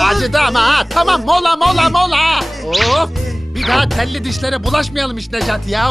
başladı ama ha. Tamam mola mola mola. Of. Bir daha telli dişlere bulaşmayalım işte Necati ya.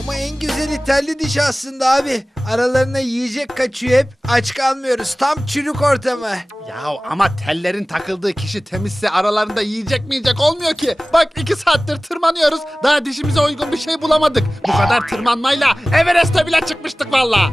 Ama en güzeli telli diş aslında abi. Aralarına yiyecek kaçıyor hep. Aç kalmıyoruz. Tam çürük ortamı. Ya ama tellerin takıldığı kişi temizse aralarında yiyecek mi yiyecek olmuyor ki. Bak iki saattir tırmanıyoruz. Daha dişimize uygun bir şey bulamadık. Bu kadar tırmanmayla Everest'e bile çıkmıştık valla.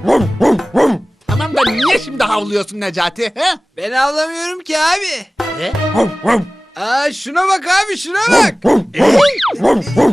Tamam da niye şimdi havlıyorsun Necati? He? Ben avlamıyorum ki abi. E? Aa şuna bak abi şuna bak.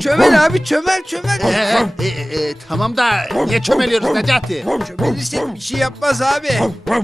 çömel abi çömel çömel. Ee, e, e, tamam da niye çömeliyoruz Necati? Çömelirsek bir şey yapmaz abi.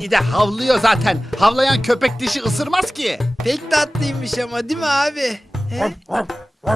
Bir de havlıyor zaten. Havlayan köpek dişi ısırmaz ki. Pek tatlıymış ama değil mi abi? He?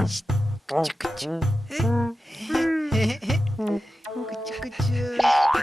Şşt, kıçı kıçı. He?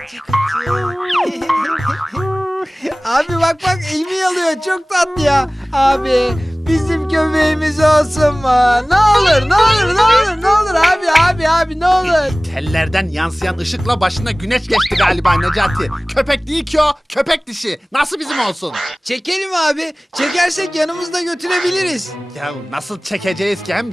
Abi bak bak elimi yalıyor çok tatlı ya. Abi bizim köpeğimiz olsun mu? Ne olur ne olur ne olur ne olur abi abi abi ne olur. Tellerden yansıyan ışıkla başına güneş geçti galiba Necati. Köpek değil ki o, köpek dişi. Nasıl bizim olsun? Çekelim abi. Çekersek yanımızda götürebiliriz. Ya nasıl çekeceğiz ki hem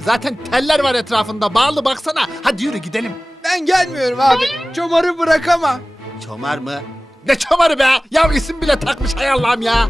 zaten teller var etrafında bağlı baksana. Hadi yürü gidelim. Ben gelmiyorum abi. Çomarı bırakamam. Çomar mı? Ne çomarı be? Ya isim bile takmış hay Allah'ım ya.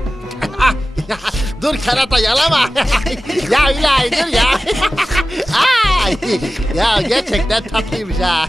Dur kerata yalama. ya ilahi dur ya. Ya gerçekten tatlıymış ha.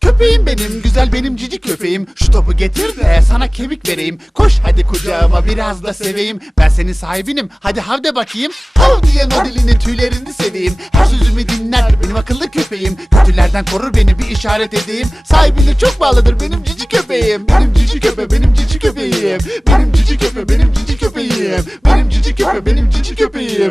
Köpeğim benim, güzel benim cici köpeğim. Şu topu getir de sana kemik vereyim. Koş hadi kucağıma biraz da seveyim. Ben senin sahibinim, hadi hav de bakayım. Hav diyen o dilini tüylerini seveyim. Her sözümü dinler benim akıllı köpeğim. Kötülerden korur beni bir işaret edeyim. Sahibine çok bağlıdır benim cici köpeğim. Benim cici köpe, benim cici köpeğim. Benim cici köpe, benim cici köpeğim. Benim cici köpe, benim cici köpeğim.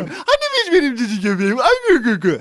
Hanimiş benim cici köpeğim. Ay gı gı gı.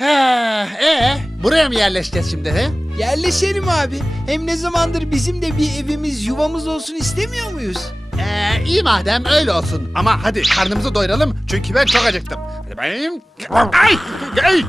Ha, ee, buraya mı yerleşeceğiz şimdi he? Yerleşelim abi. Hem ne zamandır bizim de bir evimiz, yuvamız olsun istemiyor muyuz? Ee, iyi madem öyle olsun. Ama hadi karnımızı doyuralım çünkü ben çok acıktım. Hadi benim... Ay! Ay!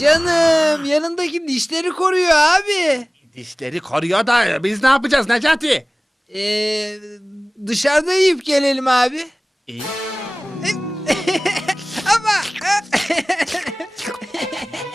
Canım, yanındaki dişleri koruyor abi. Dişleri koruyor da biz ne yapacağız Necati? Ee, dışarıda yiyip gelelim abi. İyi.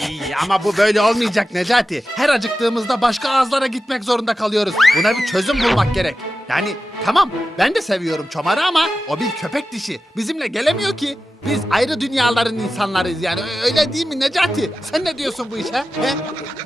İyi ama bu böyle olmayacak Necati. Her acıktığımızda başka ağızlara gitmek zorunda kalıyoruz. Buna bir çözüm bulmak gerek. Yani tamam ben de seviyorum çomarı ama o bir köpek dişi. Bizimle gelemiyor ki. Biz ayrı dünyaların insanlarıyız yani. Öyle değil mi Necati? Sen ne diyorsun bu işe? He?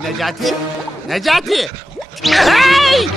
Necati? Necati? Hey!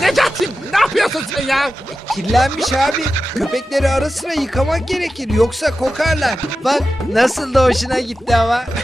Necati ne yapıyorsun sen ya? kirlenmiş abi. Köpekleri ara sıra yıkamak gerekir. Yoksa kokarlar. Bak nasıl da hoşuna gitti ama.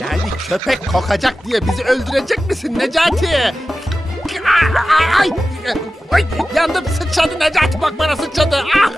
Yani köpek kokacak diye bizi öldürecek misin Necati? Ay, ay, yandım sıçradı Necati bak bana sıçradı. Ah!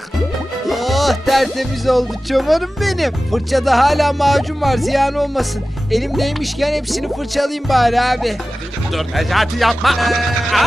oh tertemiz oldu çomarım benim. Fırçada hala macun var ziyan olmasın. Elimdeymişken hepsini fırçalayayım bari abi. Dur Necati yapma.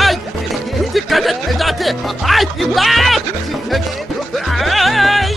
Ay! Dikkat et Necati. Ay! İmdat! Ay!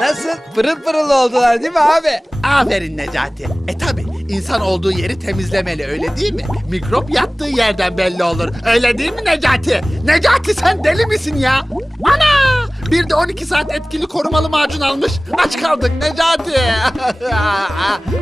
Nasıl? Pırıl pırıl oldular değil mi abi? Aferin Necati. E tabi insan olduğu yeri temizlemeli öyle değil mi? Mikrop yattığı yerden belli olur. Öyle değil mi Necati? Necati sen deli misin ya? Ana! Bir de 12 saat etkili korumalı macun almış. Aç kaldık Necati. Aa,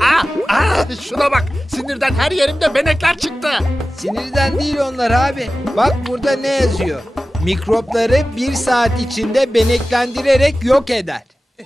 aa, aa, şuna bak. Sinirden her yerimde benekler çıktı. Sinirden değil onlar abi. Bak burada ne yazıyor? Mikropları bir saat içinde beneklendirerek yok eder.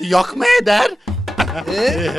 Yok mu eder? Ee?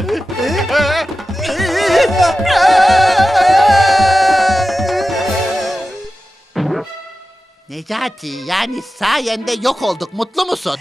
Necati yani sayende yok olduk. Mutlu musun?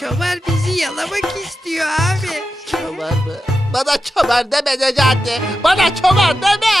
Çobar bizi yalamak istiyor abi. Çoban mı? Bana çoban deme Necati. Bana çoban deme.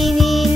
Beanie.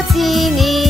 Necati'nin Çürük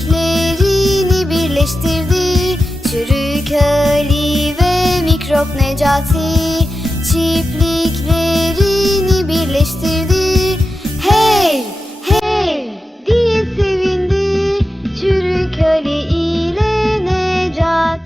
Çiftliklerini birleştirdi Çürük Ali ve mikrop Necati Çiftliklerini birleştirdi Hey! Hey! diye sevindi Çürük Ali ile Necati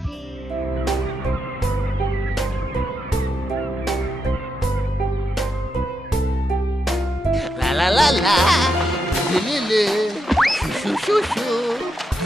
La la la la. Li li li. Şu şu şu.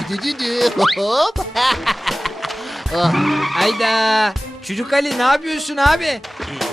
Dü dü dü. Hop. oh. Hayda. Çocuk Ali ne yapıyorsun abi?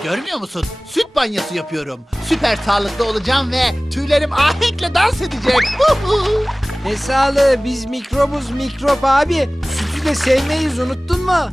Görmüyor musun? Süt banyosu yapıyorum. Süper sağlıklı olacağım ve tüylerim ahenkle dans edecek. Huhu. Ne sağlığı biz mikrobuz mikrop abi. Sütü de sevmeyiz unuttun mu? Ha,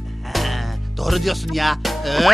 Doğru diyorsun ya.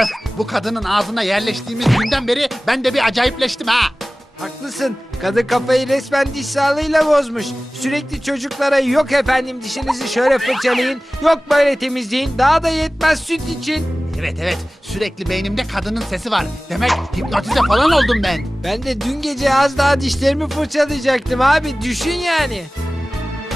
Öf, bu kadının ağzına yerleştiğimiz günden beri ben de bir acayipleştim ha. Haklısın. Kadın kafayı resmen diş sağlığıyla bozmuş. Sürekli çocuklara yok efendim dişinizi şöyle fırçalayın, yok böyle temizleyin. Daha da yetmez süt için. Evet evet sürekli beynimde kadının sesi var. Demek hipnotize falan oldum ben. Ben de dün gece az daha dişlerimi fırçalayacaktım abi. Düşün yani.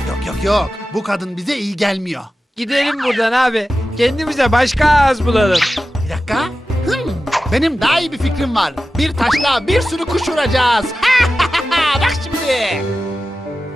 Yok yok yok bu kadın bize iyi gelmiyor. Gidelim buradan abi. Kendimize başka ağız bulalım. Bir dakika. Hmm, benim daha iyi bir fikrim var. Bir taşla bir sürü kuş vuracağız. Bak şimdi.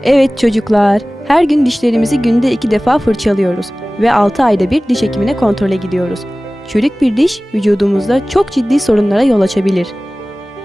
Evet çocuklar, her gün dişlerimizi günde iki defa fırçalıyoruz ve 6 ayda bir diş hekimine kontrole gidiyoruz. Çürük bir diş vücudumuzda çok ciddi sorunlara yol açabilir.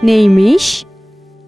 Neymiş?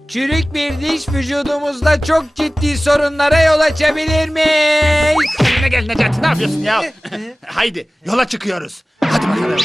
Çürük bir diş vücudumuzda çok ciddi sorunlara yol açabilirmiş. Kendine gel Necati ne yapıyorsun ya? Haydi yola çıkıyoruz. Hadi bakalım.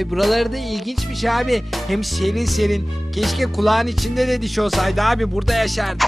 Vay buraları da ilginçmiş abi. Hem serin serin. Keşke kulağın içinde de diş olsaydı abi burada yaşardı.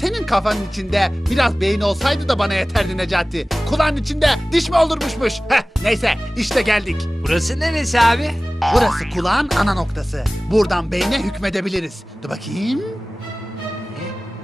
Senin kafanın içinde biraz beyin olsaydı da bana yeterdi Necati. Kulağın içinde diş mi olurmuşmuş? Heh, neyse işte geldik. Burası neresi abi? Burası kulağın ana noktası. Buradan beyne hükmedebiliriz. Dur bakayım.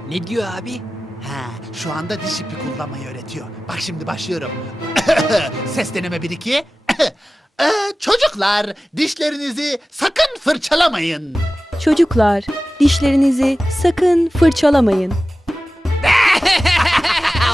Ne diyor abi? Ha, şu anda diş ipi kullanmayı öğretiyor. Bak şimdi başlıyorum. Ses deneme 1 2. Ee, çocuklar dişlerinizi sakın fırçalamayın. Çocuklar, dişlerinizi sakın fırçalamayın.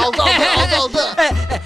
oldu oldu oldu oldu.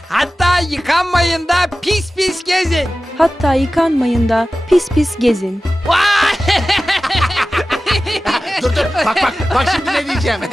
Hatta yıkanmayın da pis pis gezin. Hatta yıkanmayın da pis pis gezin. Vay! dur dur bak bak bak şimdi ne diyeceğim.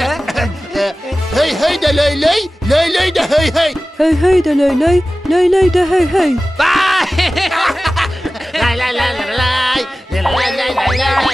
Ee, hey hey de ley ley ley ley de hey hey. Höy höy de löy löy, löy löy de höy höy. Vay! Lay lay lay lay lay. Lay lay lay lay lay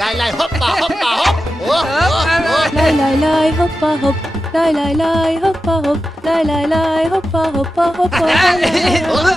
lay. Lay hoppa hoppa hop. Oh, oh, oh. Lay lay lay hoppa hop. Lay lay lay hoppa hop. Lay lay lay hoppa hoppa hoppa. lay lay lay.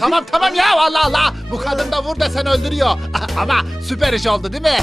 tamam tamam ya Allah Allah. Bu kadın da vur da sen öldürüyor. Ama süper iş oldu değil mi?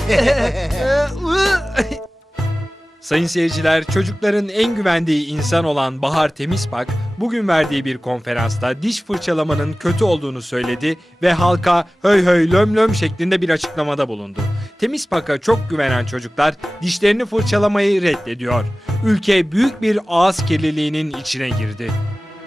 Sayın seyirciler, çocukların en güvendiği insan olan Bahar Temizpak, bugün verdiği bir konferansta diş fırçalamanın kötü olduğunu söyledi ve halka höy höy löm löm şeklinde bir açıklamada bulundu. Temizpak'a çok güvenen çocuklar dişlerini fırçalamayı reddediyor. Ülke büyük bir ağız kirliliğinin içine girdi.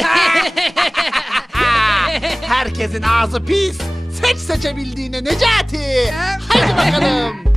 Herkesin ağzı pis. Seç seçebildiğine Necati. Haydi bakalım.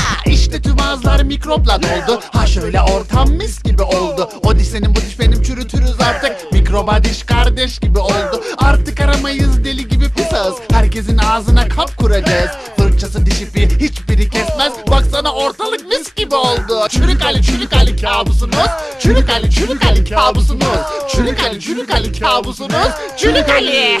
İşte tüm ağızlar mikropla doldu. Ha şöyle ortam mis gibi oldu. O diş senin bu diş benim çürütürüz artık. Mikroba diş kardeş gibi oldu. Artık aramayız deli gibi pis ağız. Herkesin ağzına kap kuracağız. Fırçası diş ipi hiçbiri kesmez. Baksana ortalık mis gibi oldu. Çürük Ali çürük Ali kabusunuz. Çürük Ali çürük Ali kabusunuz. Çürük Ali çürük Ali kabusunuz. Çürük Ali.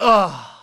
oh.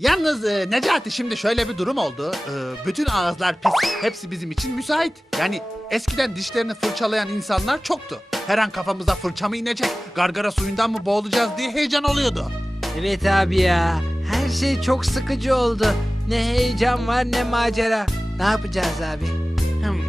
Yalnız e, Necati şimdi şöyle bir durum oldu. E, bütün ağızlar pis. Hepsi bizim için müsait. Yani eskiden dişlerini fırçalayan insanlar çoktu. Her an kafamıza fırça mı inecek, gargara suyundan mı boğulacağız diye heyecan oluyordu. evet abi ya. Her şey çok sıkıcı oldu. Ne heyecan var ne macera. Ne yapacağız abi? Hmm,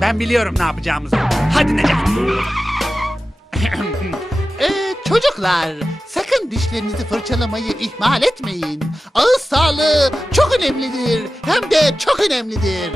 Ben biliyorum ne yapacağımızı. Hadi Necati. Ee, çocuklar sakın dişlerinizi fırçalamayı ihmal etmeyin. Ağız sağlığı çok önemlidir. Hem de çok önemlidir.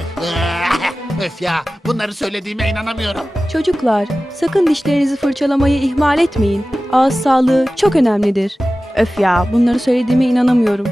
Öf ya bunları söylediğime inanamıyorum. Çocuklar, sakın dişlerinizi fırçalamayı ihmal etmeyin. Ağız sağlığı çok önemlidir. Öf ya, bunları söylediğime inanamıyorum.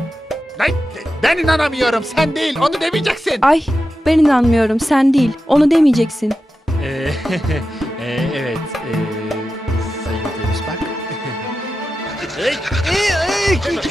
Ben, ben inanamıyorum sen değil onu demeyeceksin. Ay, ben inanmıyorum, sen değil. Onu demeyeceksin. Ee, e, evet, e,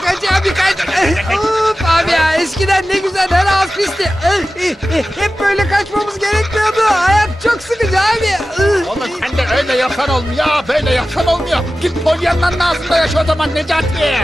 kaç abi kaç. Of abi ya eskiden ne güzel her ağız pisti. Ee, ee, ee, Hep böyle kaçmamız gerekmiyordu. Hayat çok sıkıcı abi. Oğlum sen de öyle yapsan olmuyor, böyle yapsan olmuyor. Git polyanların ağzında yaşa o zaman Necati. ee,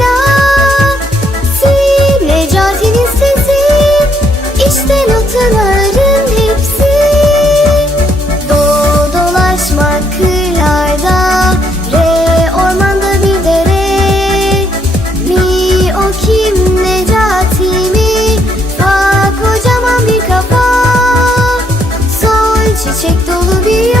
subir.